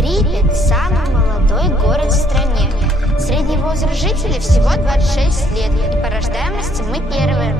Припять – самый молодой город в стране. Средний возраст жителей всего 26 лет, и по рождаемости мы первые.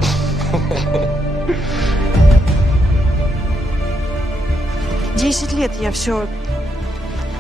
Десять лет я все...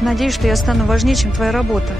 Надеюсь, что я стану важнее, чем твоя работа.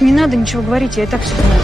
Не надо ничего говорить, я и так все знаю.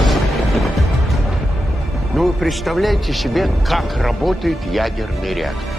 Ну, вы представляете себе, как работает ядерный реактор?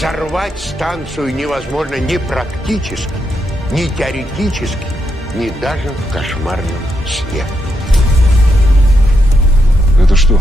Взорвать станцию невозможно ни практически, ни теоретически, ни даже в кошмарном сне. Это что?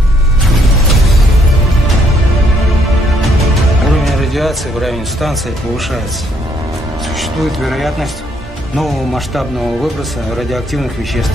Уровень радиации в районе станции повышается. Существует вероятность нового масштабного выброса радиоактивных веществ.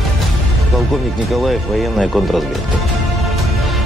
Полковник Николаев, военная контрразведка.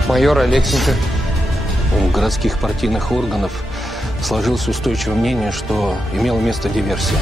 Майор Алексенко. У городских партийных органов сложилось устойчивое мнение, что имела место диверсия.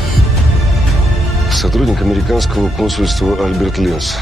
Сотрудник американского консульства Альберт Ленс.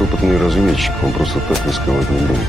Опытный разведчик, он просто так рисковать не будет.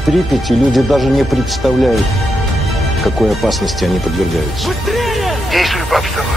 В Припяти люди даже не представляют, какой опасности они подвергаются. Действуй по обстановке.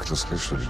Кто сказать, что ли?